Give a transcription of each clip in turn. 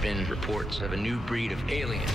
been reports of a new breed of alien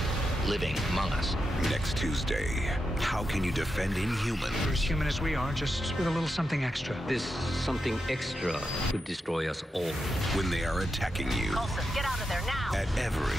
living among us. Next Tuesday, how can you defend Inhuman We're as human as we are, just with a little something extra. This something extra could destroy us all. when they are attacking you Coulson, get out of there now. at every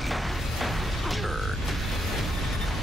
turn?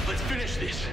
Let's finish this.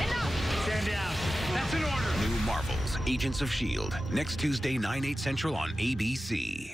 Enough! Stand down. That's an order. New Marvels, Agents of S.H.I.E.L.D. Next Tuesday, 9, 8 central on ABC.